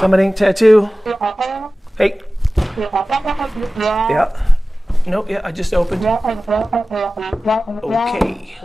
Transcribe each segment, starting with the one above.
Summit ink tattoo. Hey. Yeah. Nope, yeah, I just opened. Okay.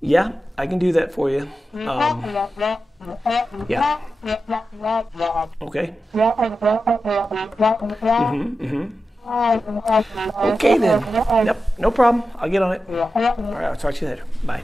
Yeah, I can do that for you. Um, yeah. Okay. Mm-hmm, mm-hmm. Okay then. Yep, no problem. I'll get on it. All right, I'll talk to you later. Bye.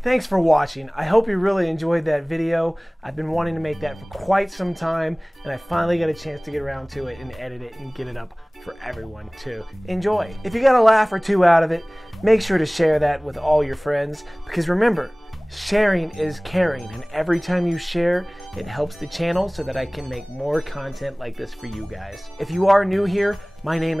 Thanks for watching. I hope you really enjoyed that video. I've been wanting to make that for quite some time and I finally got a chance to get around to it and edit it and get it up for everyone to enjoy. If you got a laugh or two out of it, make sure to share that with all your friends because remember, sharing is caring and every time you share, it helps the channel so that I can make more content like this for you guys. If you are new here, my name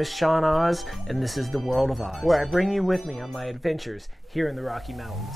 is Sean Ozz and this is The World of Ozz, where I bring you with me on my adventures here in the Rocky Mountains.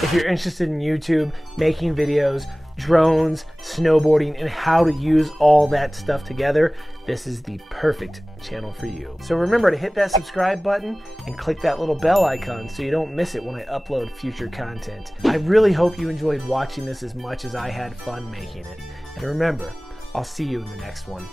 If you're interested in YouTube, making videos, drones, snowboarding, and how to use all that stuff together, this is the perfect channel for you. So remember to hit that subscribe button and click that little bell icon so you don't miss it when I upload future content. I really hope you enjoyed watching this as much as I had fun making it. And remember, I'll see you in the next one.